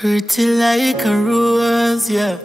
Pretty like a rose, yeah.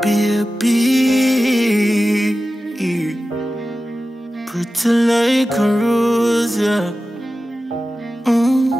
Baby, pretty like a rose, yeah. Mm.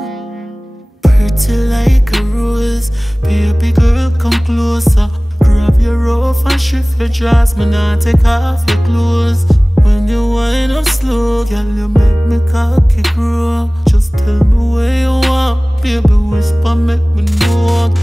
Pretty like a rose, baby girl, come closer. Grab your rope and shift your dress, me not take off your clothes. When you wind up slow, girl, you make me cocky grow. Just tell me where you want, baby, whisper, make me know.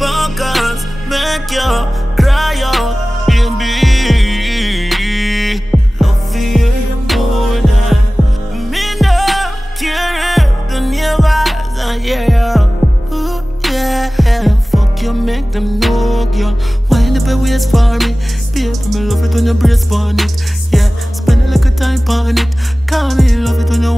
Bunkers, make you cry out, baby. Love you more than me, no care if the neighbors are here. Ooh, yeah, yeah. Fuck you, make them know, girl. Wind up your waist for me, baby. Me love it when you brace on it. Yeah, spend a little time on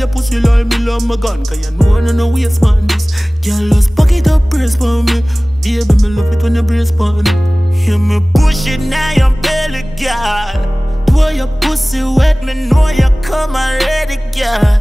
your pussy like me love my gun. Cause you know I know no waste man this. Girl, just pack it up, brace for me. Baby, me love it when you brace on it. Hear me push it now, your belly, girl. Do your pussy wet, me know you come already, girl.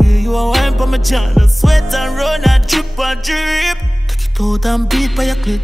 Yeah, you a wine for my channel, sweat and run and drip and drip. Take it out and beat by your clit.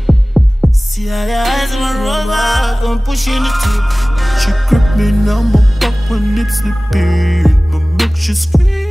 See how the eyes of my rubber, come pushing the tip. She grip me now, my back when it's slipping. Me make she scream.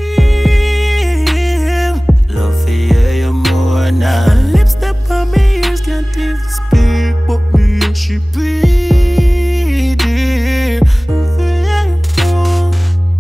Speak, but me and she breathing.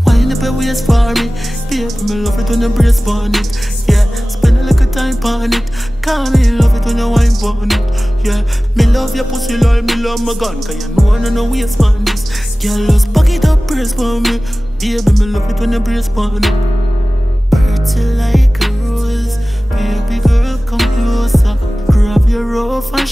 Wind up your waist for me, baby. Me love it when you brace on it. Yeah, spend a little time on it. Call me love it when you wine on it. Yeah, me love your pussy like me love my gun. Cause you know I know no waste man this. Girl, just pack it up, brace for me. Baby, me love it when you brace on it.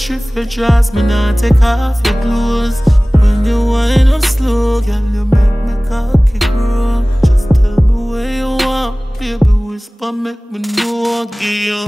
Shift your dress, me not take off your clothes. When you wind up slow, girl, you make me cocky grow. Just tell me where you want, baby, whisper, make me know. Give you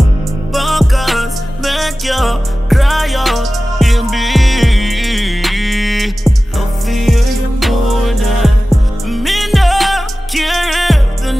bunkers, make you cry out, baby. Love you more than me, no care the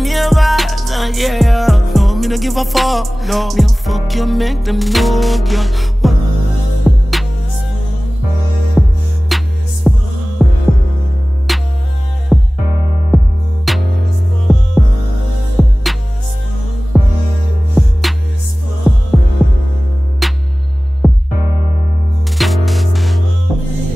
are here. No, me no give a fuck. No, me a fuck you, make them know, girl.